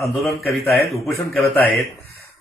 आंदोलन करीत आहेत उपोषण करत आहेत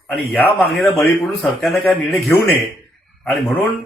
आणि या मागणीला बळी पडून सरकारने काय निर्णय घेऊ नये. आणि म्हणून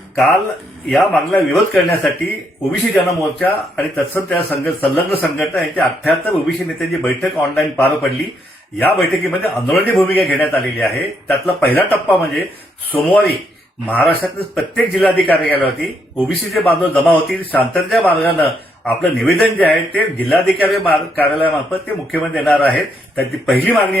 काल या मागणीला विरोध करण्यासाठी ओबीसी जनमोर्चा आणि तत्सम त्या संघ संलग्न संघटना यांच्या अठ्ठ्याहत्तर ओबीसी नेत्यांची बैठक ऑनलाईन पार पडली. या बैठकीमध्ये आंदोलनाची भूमिका घेण्यात आलेली आहे. त्यातला पहिला टप्पा म्हणजे सोमवारी महाराष्ट्रातील प्रत्येक जिल्हाधिकारी कार्यालयावरती ओबीसीचे बांधव जमा होतील. शांततेच्या मार्गानं आपलं निवेदन जे आहे ते जिल्हाधिकारी कार्यालयामार्फत ते मुख्यमंत्री देणार आहेत. त्याची पहिली मागणी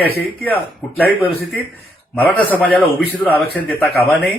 अशी की कुठल्याही परिस्थितीत मराठा समाजाला ओबीसीतून आरक्षण देता कामा नये.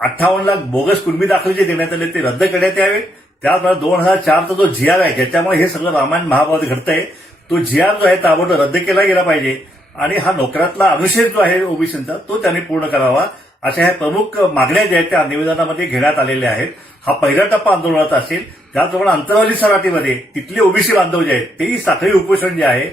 अठ्ठावन्न लाख बोगस कुणबी दाखले जे देण्यात आले ते रद्द करण्यात यावे. त्याचबरोबर दोन हजार चारचा जो जी आर आहे ज्याच्यामुळे हे सगळं रामायण महाभारत घडतंय. तो जी आर जो आहे ताबडतोब रद्द केला गेला पाहिजे. आणि हा नोकरातला अनुच्छेद जो आहे ओबीसीचा तो त्यांनी पूर्ण करावा. अशा ह्या प्रमुख मागण्या ज्या आहेत त्या निवेदनामध्ये घेण्यात आलेल्या आहेत. हा पहिला टप्पा आंदोलनाचा असेल. त्याचप्रमाणे अंतरवाली सराटीमध्ये तिथले ओबीसी बांधव जे आहेत तेही साखळी उपोषण जे आहे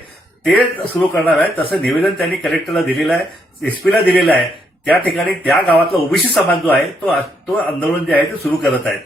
ते सुरू करणार आहे तसं निवेदन त्यांनी कलेक्टरला दिलेलं आहे एसपीला दिलेलं आहे. त्या ठिकाणी त्या गावातला ओबीसी समाज जो आहे तो तो आंदोलन जे आहे ते सुरू करत आहेत.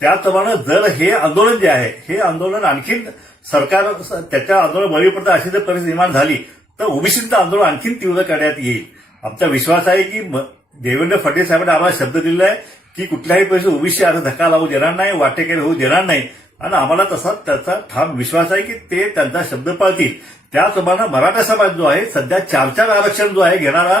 त्याचप्रमाणे जर हे आंदोलन जे आहे हे आंदोलन आणखीन सरकार त्याच्या आंदोलन बळी पडतं अशी जर परिस्थिती निर्माण झाली तर ओबीसीचं आंदोलन आणखीन तीव्र करण्यात येईल. आमचा विश्वास आहे की म- देवेंद्र फडणवीस साहेबांनी आम्हाला शब्द दिलेला आहे की कुठल्याही परिस्थितीत ओबीसी आता धक्का लावू देणार नाही वाटेकेर होऊ देणार नाही. आणि आम्हाला तसा त्याचा ठाम विश्वास आहे की ते त्यांचा शब्द पाळतील. त्याचप्रमाणे मराठा समाज जो आहे सध्या चार चार आरक्षण जो आहे घेणारा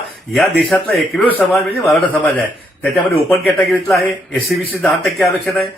या देशातला एकमेव समाज म्हणजे मराठा समाज आहे. त्याच्यामध्ये ओपन कॅटेगरीतला आहे एससीबीसी दहा टक्के आरक्षण आहे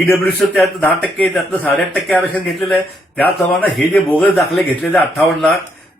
ईडब्ल्यूसी त्यात दहा टक्के त्यातलं साडेआठ टक्के आरक्षण घेतलेलं आहे. त्याचप्रमाणे हे जे बोगस दाखले घेतलेले अठ्ठावन्न लाख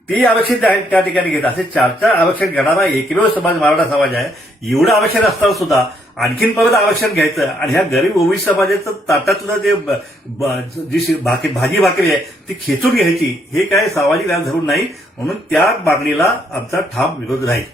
ते आवश्यक त्या त्या ठिकाणी घेत असे चार चार आरक्षण घेणारा एकमेव समाज मराठा समाज आहे. एवढं आरक्षण असताना सुद्धा आणखीन परत आरक्षण घ्यायचं आणि ह्या गरीब ओबीसी समाजाचं ताटातलं जे ब- ब- जी भाकी भाजी भाकरी आहे ती खेचून घ्यायची. हे काय सामाजिक व्याप धरून नाही म्हणून त्या मागणीला आमचा ठाम विरोध राहील.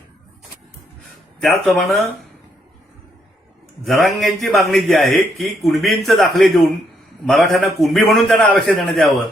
त्याचप्रमाणे जरांग्यांची मागणी जी आहे की कुणबींचे दाखले देऊन मराठ्यांना कुणबी म्हणून त्यांना आरक्षण देण्यात यावं.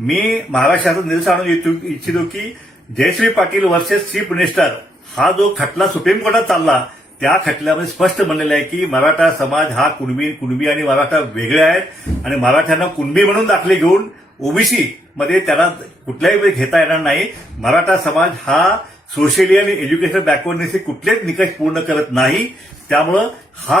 मी महाराष्ट्राचं निदर्शन आणून इच्छितो की Jayashree Patil versus chief minister हा जो खटला सुप्रीम कोर्टात चालला त्या खटल्यामध्ये स्पष्ट म्हणलेलं आहे की मराठा समाज हा कुणबी कुणबी आणि मराठा वेगळे आहेत आणि मराठ्यांना कुणबी म्हणून दाखले घेऊन ओबीसी मध्ये त्याला कुठल्याही वेळी घेता येणार नाही. मराठा समाज हा सोशली आणि एज्युकेशन बॅकवर्डनेस कुठलेच निकष पूर्ण करत नाही. त्यामुळं हा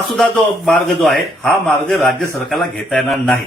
सुद्धा जो मार्ग जो आहे हा मार्ग राज्य सरकारला घेता येणार नाही.